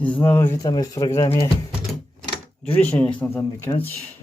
I znowu witamy w programie. Drzwi się nie chcą zamykać.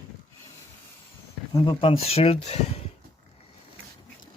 No bo pan szyld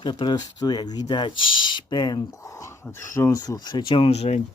po prostu jak widać pękł od wstrząsów, przeciążeń,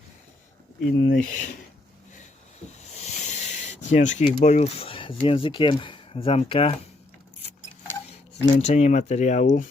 innych ciężkich bojów z językiem zamka, zmęczenie materiału.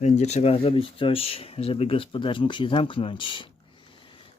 Będzie trzeba zrobić coś, żeby gospodarz mógł się zamknąć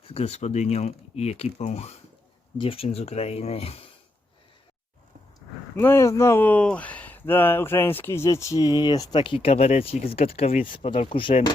z gospodynią i ekipą dziewczyn z Ukrainy. No i znowu dla ukraińskich dzieci jest taki kabarecik z Gotkowic pod Olkuszem.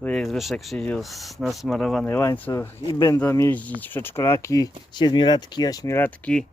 Wujek Zbyszek przywiózł nasmarowany łańcuch i będą jeździć przedszkolaki, siedmiolatki, ośmiolatki.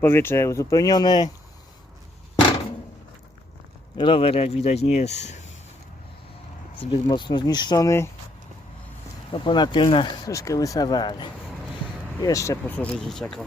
Powietrze uzupełnione. Rower jak widać nie jest zbyt mocno zniszczony. No ponad tylna troszkę łysawa, ale jeszcze posłuży dzieciakom.